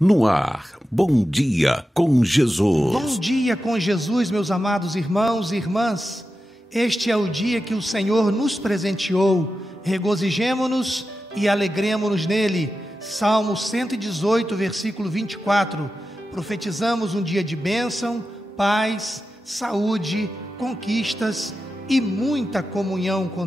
No ar, bom dia com Jesus. Bom dia com Jesus, meus amados irmãos e irmãs. Este é o dia que o Senhor nos presenteou. Regozijemo-nos e alegremos-nos nele. Salmo 118, versículo 24. Profetizamos um dia de bênção, paz, saúde, conquistas e muita comunhão com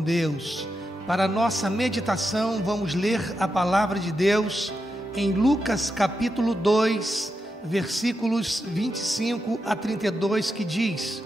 Deus. Para nossa meditação, vamos ler a palavra de Deus em Lucas capítulo 2, versículos 25 a 32, que diz: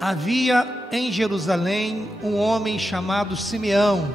Havia em Jerusalém um homem chamado Simeão,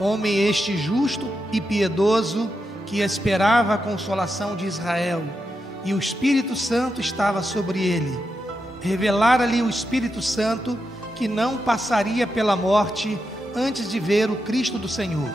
homem este justo e piedoso, que esperava a consolação de Israel, e o Espírito Santo estava sobre ele. Revelara-lhe o Espírito Santo que não passaria pela morte antes de ver o Cristo do Senhor.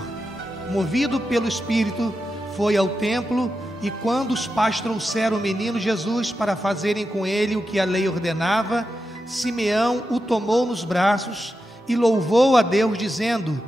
Movido pelo Espírito, foi ao templo e quando os pais trouxeram o menino Jesus para fazerem com ele o que a lei ordenava, Simeão o tomou nos braços e louvou a Deus, dizendo: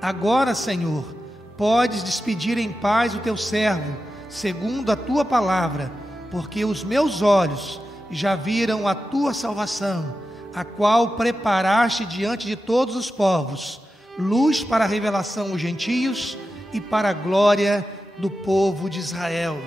Agora, Senhor, podes despedir em paz o teu servo, segundo a tua palavra, porque os meus olhos já viram a tua salvação, a qual preparaste diante de todos os povos, luz para a revelação aos gentios e para a glória do povo de Israel.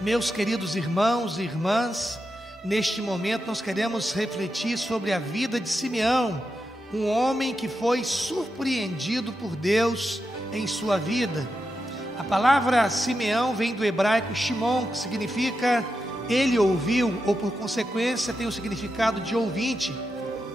Meus queridos irmãos e irmãs, neste momento nós queremos refletir sobre a vida de Simeão, um homem que foi surpreendido por Deus em sua vida. A palavra Simeão vem do hebraico Shimon, que significa ele ouviu, ou por consequência tem o significado de ouvinte.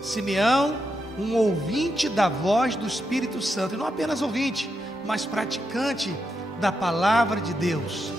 Simeão, um ouvinte da voz do Espírito Santo, e não apenas ouvinte, mas praticante da palavra de Deus.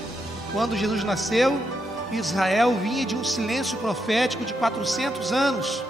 Quando Jesus nasceu, Israel vinha de um silêncio profético de 400 anos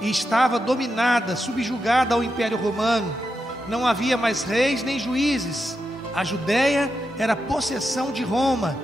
e estava dominada, subjugada ao Império Romano. Não havia mais reis nem juízes. A Judéia era possessão de Roma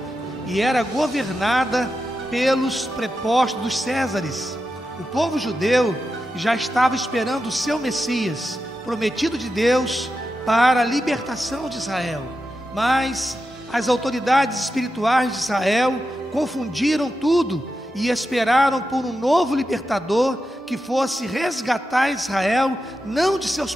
e era governada pelos prepostos dos Césares. O povo judeu já estava esperando o seu Messias, prometido de Deus para a libertação de Israel. Mas as autoridades espirituais de Israel confundiram tudo e esperaram por um novo libertador que fosse resgatar Israel não de seus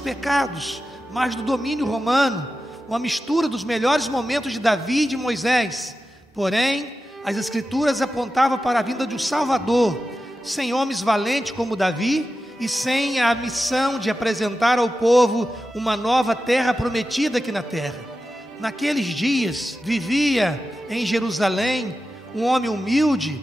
pecados, mas do domínio romano, uma mistura dos melhores momentos de Davi e de Moisés. Porém, as escrituras apontavam para a vinda de um Salvador, sem homens valentes como Davi e sem a missão de apresentar ao povo uma nova terra prometida aqui na terra. Naqueles dias vivia em Jerusalém um homem humilde,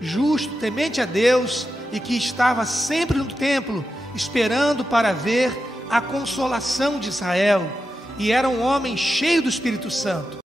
justo, temente a Deus e que estava sempre no templo esperando para ver a consolação de Israel. E era um homem cheio do Espírito Santo.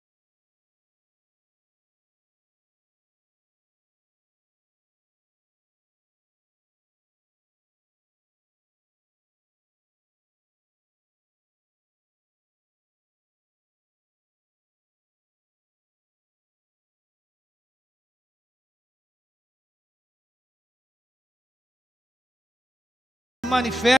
Manifesta